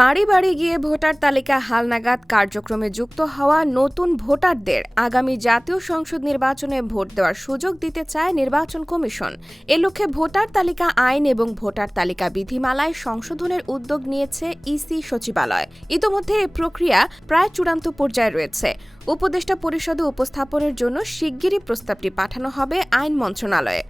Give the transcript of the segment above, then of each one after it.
বাড়ি বাড়ি গিয়ে ভোটার তালিকা হালনাগাদ কার্যক্রমে যুক্ত হওয়া নতুন ভোটারদের আগামী জাতীয় সংসদ নির্বাচনে ভোট দেওয়ার সুযোগ দিতে চায় নির্বাচন কমিশন। এ লক্ষ্যে ভোটার তালিকা আইন এবং ভোটার তালিকা বিধিমালায় সংশোধনের উদ্যোগ নিয়েছে ইসি সচিবালয়। ইতোমধ্যে এই প্রক্রিয়া প্রায় চূড়ান্ত পর্যায়ে রয়েছে। উপদেষ্টা পরিষদে উপস্থাপনের জন্য শিগগিরই প্রস্তাবটি পাঠানো হবে আইন মন্ত্রণালয়ে।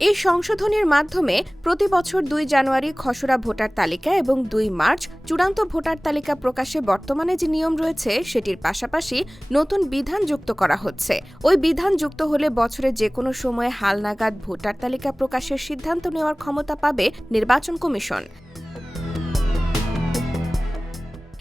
এই সংশোধনীর মাধ্যমে প্রতি বছর দুই জানুয়ারি খসড়া ভোটার তালিকা এবং দুই মার্চ চূড়ান্ত ভোটার তালিকা প্রকাশে বর্তমানে যে নিয়ম রয়েছে, সেটির পাশাপাশি নতুন বিধান যুক্ত করা হচ্ছে। ওই বিধান যুক্ত হলে বছরে যে কোনো সময়ে হালনাগাদ ভোটার তালিকা প্রকাশের সিদ্ধান্ত নেওয়ার ক্ষমতা পাবে নির্বাচন কমিশন।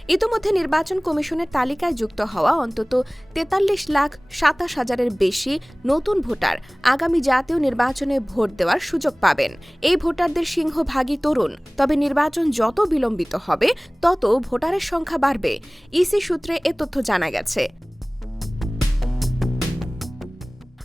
ইতোমধ্যে নির্বাচন কমিশনের তালিকায় যুক্ত হওয়া অন্তত তেতাল্লিশ লাখ সাতাশ হাজারের বেশি নতুন ভোটার আগামী জাতীয় নির্বাচনে ভোট দেওয়ার সুযোগ পাবেন। এই ভোটারদের সিংহভাগই তরুণ, তবে নির্বাচন যত বিলম্বিত হবে, তত ভোটারের সংখ্যা বাড়বে। ইসি সূত্রে এ তথ্য জানা গেছে।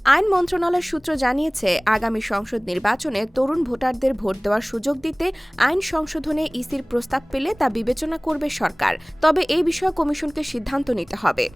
আইন মন্ত্রণালয় সূত্র জানিয়েছে, আগামী সংসদ নির্বাচনে তরুণ ভোটারদের ভোট দেওয়ার সুযোগ দিতে আইন সংশোধনে ইসির প্রস্তাব পেলে তা বিবেচনা করবে সরকার। তবে এই বিষয়ে কমিশনকে সিদ্ধান্ত নিতে হবে।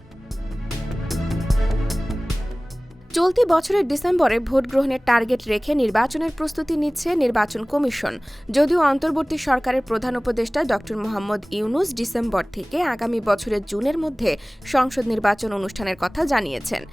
চলতি বছরের ডিসেম্বরে ভোট গ্রহণের টার্গেট রেখে নির্বাচনের প্রস্তুতি নিচ্ছে নির্বাচন কমিশন। যদিও অন্তর্বর্তী সরকারের প্রধান উপদেষ্টা ড. মোহাম্মদ ইউনুস ডিসেম্বর থেকে আগামী বছরের জুনের মধ্যে সংসদ নির্বাচন অনুষ্ঠানের কথা জানিয়েছেন।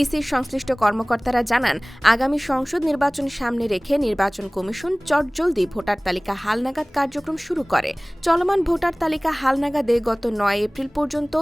ইসির সংশ্লিষ্ট কর্মকর্তারা জানান, আগামী সংসদ নির্বাচন সামনে রেখে নির্বাচন কমিশন চটজলদি ভোটার তালিকা হালনাগাদ কার্যক্রম শুরু করে। চলমান ভোটার তালিকা হালনাগাদে গত নয় এপ্রিল পর্যন্ত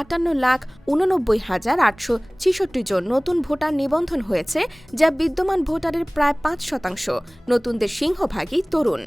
আটান্ন লাখ উননব্বই হাজার আটশো ছিষট্টি জন নতুন ভোটার নিবন্ধন হয়েছে, যা বিদ্যমান ভোটারের প্রায় পাঁচ শতাংশ। নতুনদের সিংহভাগই তরুণ।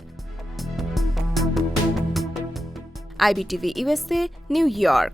IBTV USA New York.